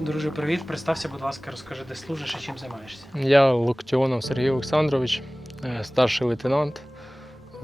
Дуже привіт. Представся, будь ласка, розкажи, де служиш і чим займаєшся. Я Локтіонов Сергій Олександрович, е, старший лейтенант.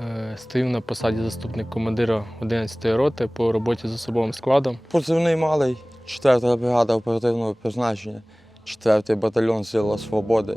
Е, Стою на посаді заступник командира 11-ї роти по роботі з особовим складом. Позивний малий, 4 бригада оперативного призначення, 4-й батальйон Сила Свободи.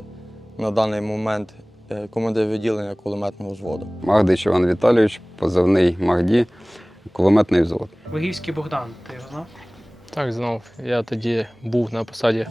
На даний момент е, командир відділення кулеметного взводу. Магдич Іван Віталійович, позивний Магді, кулеметний взвод. Вигівський Богдан, ти його знав? Так, знав, я тоді був на посаді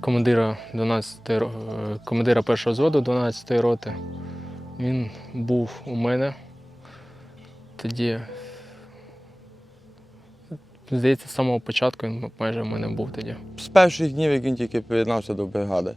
командира 12-ї, е, командира першого взводу 12-ї роти. Він був у мене. Тоді, здається, з самого початку він майже у мене був тоді. З перших днів, як він тільки приєднався до бригади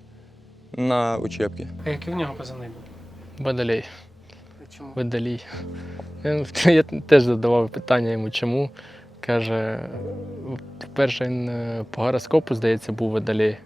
на учебки. А який в нього позивний був? Бадалей. Чому? Видалій. Я, я теж задавав питання йому, чому. Каже, по-перше, він е, по гороскопу, здається, був видалій.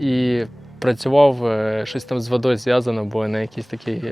І працював е, щось там з водою зв'язано, бо на якійсь такій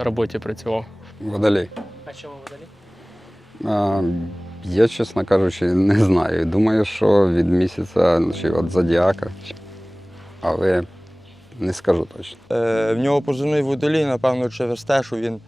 роботі працював. Водолій. А чому видалі? А, я, чесно кажучи, не знаю. Думаю, що від місяця чи від зодіака, але не скажу точно. Е, в нього позивний водолій, напевно, через те, що він,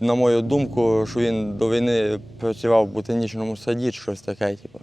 на мою думку, що він до війни працював в ботанічному саді, чи щось таке. Типу.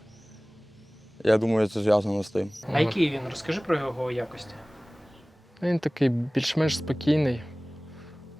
Я думаю, це зв'язано з тим. А який він? Розкажи про його якості. Він такий більш-менш спокійний,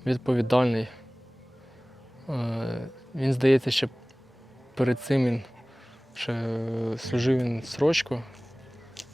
відповідальний. Е, Він, здається, ще перед цим він ще служив він срочку.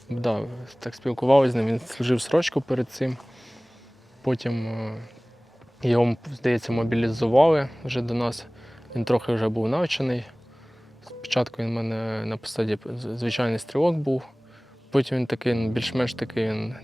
Да, так спілкувалися з ним, він служив срочку перед цим. Потім е, його, здається, мобілізували вже до нас. Він трохи вже був навчений. Спочатку він в мене на посаді звичайний стрілок був. Потім він такий, ну, більш-менш такий він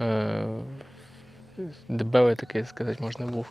е, дебелий такий, сказати, можна був.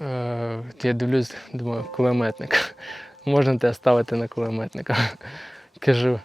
Е, я дивлюсь, думаю, кулеметник. Можна тебе ставити на кулеметника. Кажу,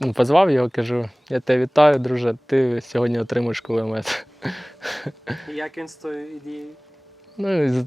ну, позвав його, кажу, я тебе вітаю, друже, ти сьогодні отримаєш кулемет. Як він з тою ідеєю? Ну,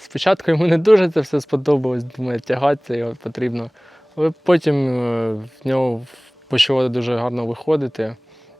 спочатку йому не дуже це все сподобалось, думаю, тягатися його потрібно. Але потім е, в нього почало дуже гарно виходити,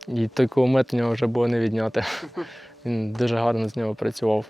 і той кулемет у нього вже було не відняти. Він дуже гарно з нього працював.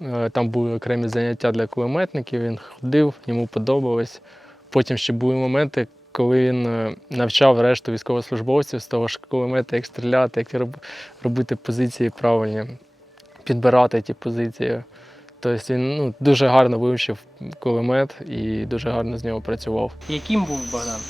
Е, Там були окремі заняття для кулеметників, він ходив, йому подобалось. Потім ще були моменти, коли він е, навчав решту військовослужбовців з того ж кулемета, як стріляти, як робити позиції правильні підбирати ті позиції. Тобто він ну, дуже гарно вивчив кулемет і дуже гарно з нього працював. Яким був Богдан?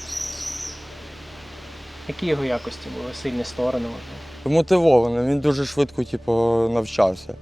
Які його якості були? Сильні сторони, можливо? Мотивований, він дуже швидко типу, навчався.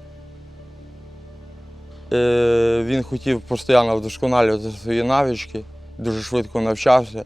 Е, він хотів постійно вдосконалювати свої навички, дуже швидко навчався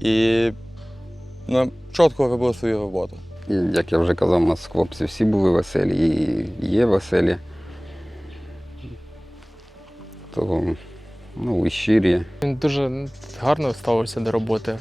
і ну, чітко робив свою роботу. І, як я вже казав, у нас хлопці всі були веселі і є веселі. То, ну, і щирі. Він дуже гарно ставився до роботи.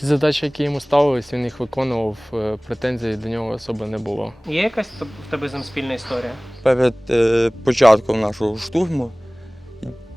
Ті задачі, які йому ставились, він їх виконував, е, претензій до нього особи не було. Є якась в тебе з ним спільна історія? Перед е, початком нашого штурму,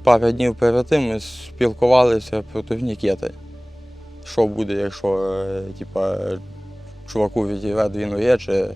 пару днів перед тим ми спілкувалися про турнікети. Що буде, якщо е, типа, чуваку відірве дві ноги, чи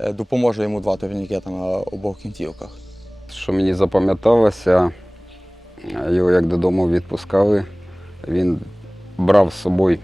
е, допоможе йому два турнікети на обох кінцівках. Що мені запам'яталося, його як додому відпускали, він брав з собою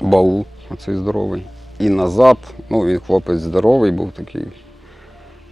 баул, оцей здоровий. І назад, ну він хлопець здоровий, був такий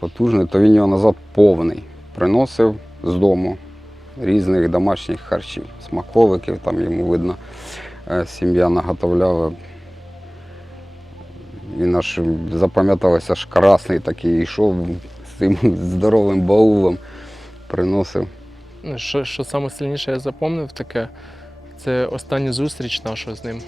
потужний, то він його назад повний приносив з дому різних домашніх харчів, смаковиків, там йому видно, е, сім'я наготовляла. Він аж запам'яталося, аж красний такий йшов з цим здоровим баулом, приносив. Ну, Що, що саме сильніше я запомнив таке, це остання зустріч наша з ним.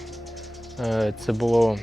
Е, Це було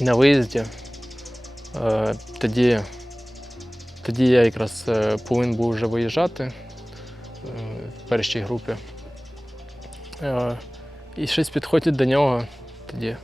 на виїзді. Е, Тоді, тоді я якраз повинен був вже виїжджати в першій групі. Е, І щось підходить до нього тоді.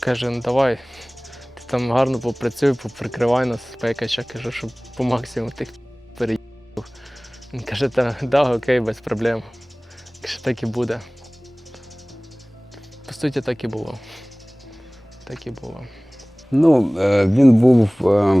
Каже, ну давай, ти там гарно попрацюй, поприкривай нас, пекача, кажу, щоб по максимуму тих переїхав. Він каже, та, да, окей, без проблем. Каже, так і буде. по суті, так і було. Так і було. Ну, е, він був е,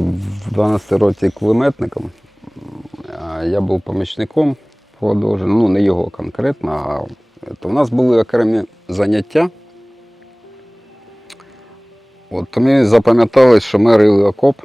в 12 році кулеметником, я був помічником Подовжен, ну не його конкретно, а то в нас були окремі заняття. От, мені запам'яталось, що ми рили окоп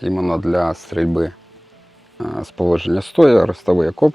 іменно для стрільби з положення стоя, ростовий окоп.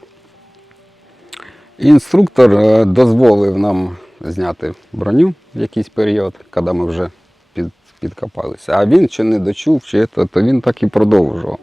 І інструктор е, дозволив нам зняти броню в якийсь період, коли ми вже під, підкопалися. А він чи не дочув, чи то, то він так і продовжував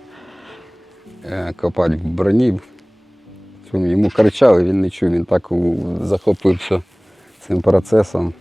копати в броні. Йому кричали, він не чув, він так захопився цим процесом.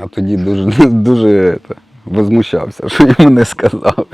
А тоді дуже, дуже це, возмущався, що йому не сказали.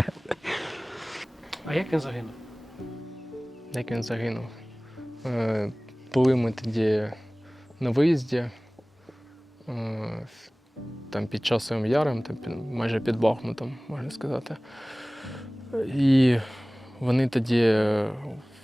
А як він загинув? як він загинув. Е, Були ми тоді на виїзді, е, там під часовим яром, там під- майже під Бахмутом, можна сказати. І вони тоді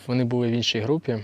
вони були в іншій групі.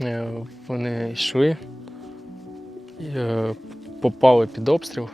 Е, Вони йшли, е, попали під обстріл.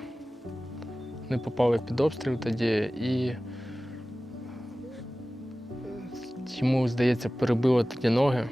Вони попали під обстріл тоді і Йому, здається, перебило тоді ноги.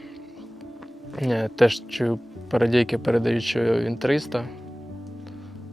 Е, Теж чую передійки передають, що він 300.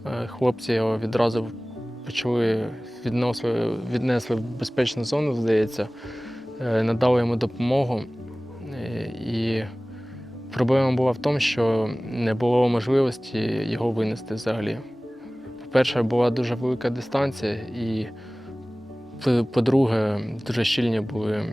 Е, Хлопці його відразу почали віднесли, віднесли в безпечну зону, здається, Е, надали йому допомогу. Е, І проблема була в тому, що не було можливості його винести взагалі. По-перше, була дуже велика дистанція, і по- по-друге, дуже щільні були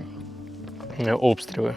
е, обстріли,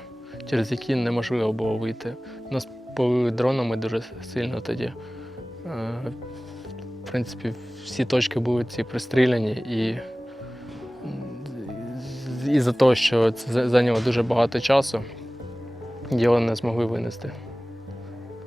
через які неможливо було вийти. Нас полили дронами дуже сильно тоді. Е, принципі, всі точки були ці пристріляні і з- із-за того, що це зайняло дуже багато часу, його не змогли винести.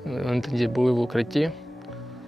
Вони тоді були в укритті.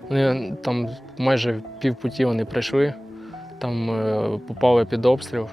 Вони там майже півпуті вони пройшли, там е, попали під обстріл,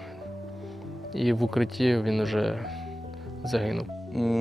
і в укритті він вже загинув.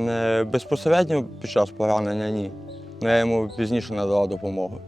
Е, Безпосередньо під час поранення ні. Ну, я йому пізніше надала допомогу.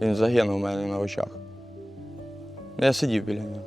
Він загинув у мене на очах. Я сидів біля нього.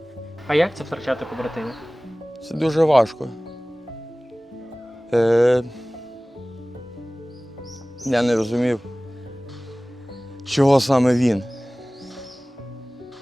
А як це втрачати побратимів? Це дуже важко. Е, я не розумів, чого саме він.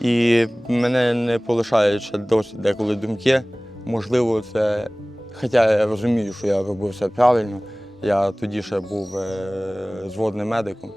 І мене не полишають ще досі деколи думки. Можливо, це. Хоча я розумію, що я робив все правильно. Я тоді ще був е, зводним медиком.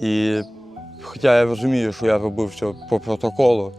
І хоча я розумію, що я робив все по протоколу,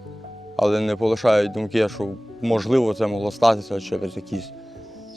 але не полишають думки, що можливо це могло статися через якісь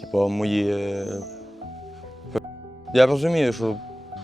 типу, мої. е, Я розумію, що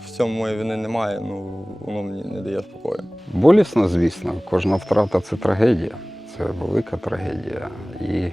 в цьому моєї вини немає, ну воно мені не дає спокою. Болісно, звісно, кожна втрата це трагедія. Це велика трагедія. І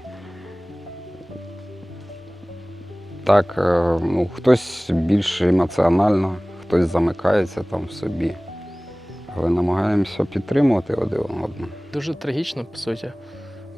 так, е, ну, хтось більш емоціонально, хтось замикається там в собі. Але намагаємося підтримувати один одного. Дуже трагічно, по суті.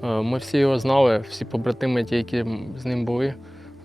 Е, Ми всі його знали, всі побратими, ті, які з ним були,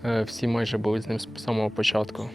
е, всі майже були з ним з самого початку.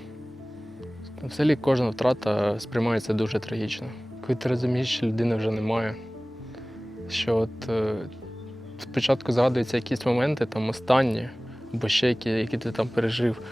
Взагалі кожна втрата сприймається дуже трагічно. Коли ти розумієш, що людини вже немає, що от е, спочатку згадуються якісь моменти, там останні, або ще які, які ти там пережив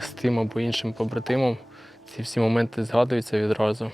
з тим або іншим побратимом, ці всі моменти згадуються відразу.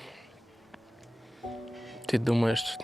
Ти думаєш,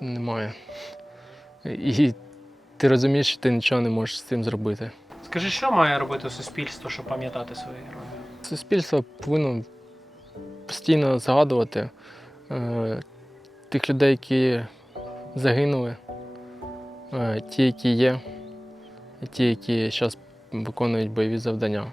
немає. І ти розумієш, що ти нічого не можеш з цим зробити. Скажи, що має робити суспільство, щоб пам'ятати свої герої? Суспільство повинно постійно згадувати е, тих людей, які загинули, е, ті, які є, і ті, які зараз виконують бойові завдання.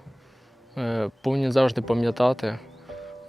Е, повинні завжди пам'ятати.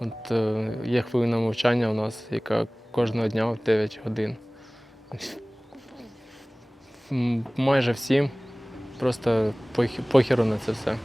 От е, є хвилина мовчання у нас, яка кожного дня в 9 годин. Майже всім просто похеру на це все.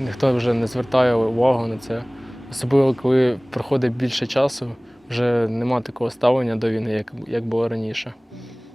Ніхто вже не звертає увагу на це. Особливо, коли проходить більше часу, вже нема такого ставлення до війни, як, як було раніше.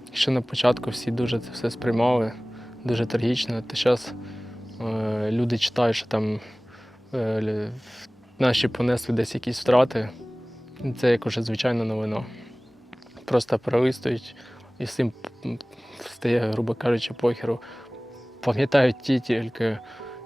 Якщо на початку всі дуже це все сприймали, дуже трагічно, то зараз е, люди читають, що там е, наші понесли десь якісь втрати, це як уже звичайна новина. Просто пролистують і всім м, стає, грубо кажучи, похеру. Пам'ятають ті тільки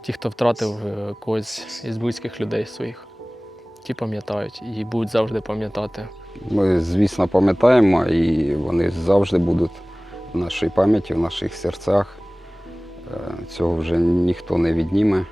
ті, хто втратив е, когось із близьких людей своїх. Ті пам'ятають і будуть завжди пам'ятати. Ми, звісно, пам'ятаємо, і вони завжди будуть в нашій пам'яті, в наших серцях. Е, Цього вже ніхто не відніме.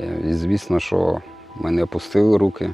Е, І звісно, що ми не опустили руки.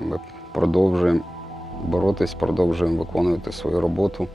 Ми продовжуємо боротись, продовжуємо виконувати свою роботу.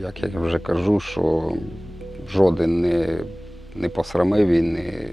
Як я вже кажу, що жоден не, не посрамив і не,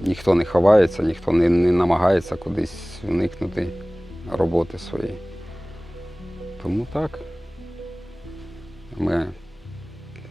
ніхто не ховається, ніхто не, не намагається кудись уникнути роботи своєї. Тому так. Ми,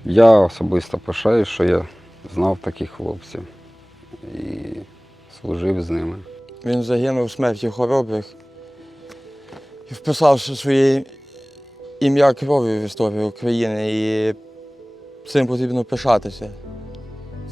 я особисто пишаю, що я знав таких хлопців і служив з ними. Він загинув смерті хоробрих і вписавши своє ім'я кров'ю в історію України. І цим потрібно пишатися.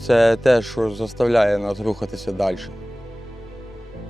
Це те, що заставляє нас рухатися далі.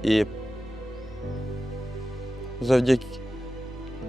І завдяки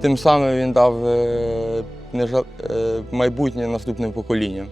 тим самим він дав е, не е, майбутнє наступним поколінням.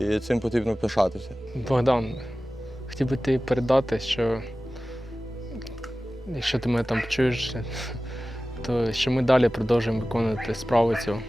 І цим потрібно пишатися. Богдан, хотів би ти передати, що якщо ти мене там чуєш, то що ми далі продовжуємо виконувати справу цю.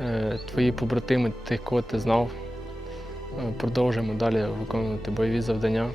Е, Твої побратими, тих, кого ти знав, е, продовжуємо далі виконувати бойові завдання,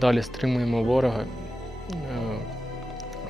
далі стримуємо ворога, е,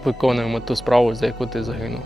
виконуємо ту справу, за яку ти загинув.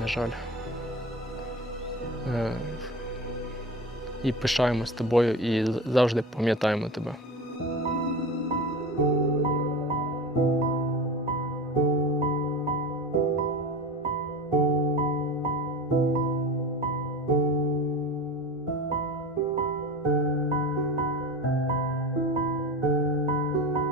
На жаль. І пишаємось тобою, і завжди пам'ятаємо тебе.